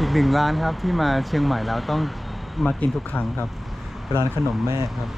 อีกหนึ่งร้านครับที่มาเชียงใหม่แล้วต้องมากินทุกครั้งครับ ร้านขนมแม่ครับ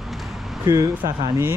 คือสาขานี้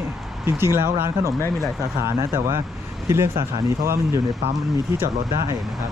จริง ๆ แล้วร้านขนมแม่มีหลายสาขานะ แต่ว่าที่เลือกสาขานี้เพราะว่ามันอยู่ในปั๊มมันมีที่จอดรถได้นะครับ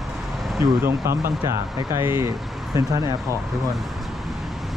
อยู่ตรงปั๊มบางจากใกล้ๆเซ็นทรัลแอร์พอร์ตทุกคน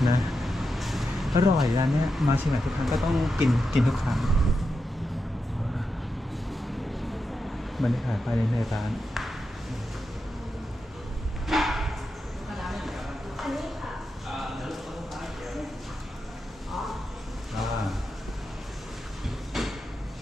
นะอร่อยร้านนี้มาเชียงใหม่ทุกครั้งก็ต้องกินกินทุกครั้งบรรยากาศภายในในร้าน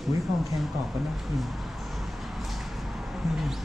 อุ้ยทองแข็งกรอบก็น่ากิน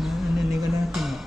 นี่อเนื้อนี้ก็น่ากินอะ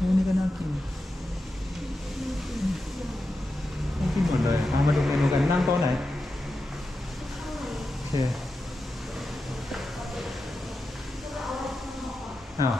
นื้อนี้ก็น่ากินน่ากินหมดเลยเอามาดูเมนูกันนั่งโต๊ะไหนโอเคอ้าว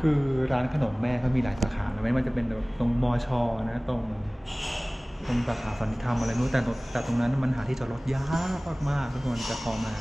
คือร้านขนมแม่เขามีหลายสาขานะไม่ว่าจะเป็นตรงมอชอนะตรงตรงสาขาสันติธรรมอะไรไม่รู้นแต่ตรงแต่ตรงนั้นมันหาที่จอดรถยากมากๆทุกคนแต่พอมา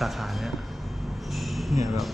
สาขาเนี้ยเนี่ยแบบ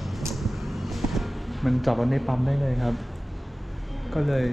มันจอดรถในปั๊มได้เลยครับ ก็เลย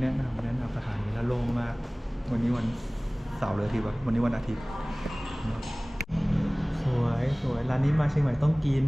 แนะนำแนะนำสาขานี้แล้วโล่งมาก วันนี้วันเสาร์เลยทีวะวันนี้วันอาทิตย์สวยสวยร้านนี้มาเชียงใหม่ต้องกิน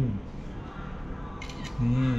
นี่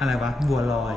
อะไรวะบัวลอย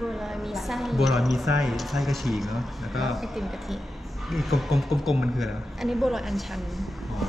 บัวลอยมีไส้บัวลอยมีไส้ไส้กระฉีกเนาะแล้วก็ไอติมกะทินี่กลมกลมกลมกลมมันคืออะไรวะอันนี้บัวลอยอันชันอ๋อ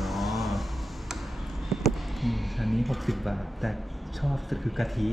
อืมอันนี้หกสิบบาท แต่ชอบสุดคือกะทิ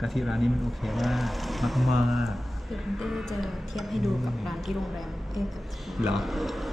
กะทิร้านนี้มันโอเคมากมากมากคือคุณเต้จะเทียบให้ดูกับร้านที่โรงแรมเอ้ยกับๆเหรอ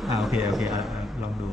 อ่าโอเคโอเคอะอะลองดู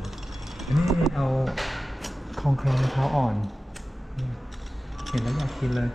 อันนี้เอาค องแคลงมะพร้าวอ่อน เห็นแล้วอยากกินเลย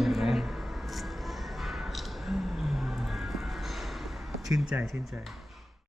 เห็นไหมชื่นใจ ชื่นใจ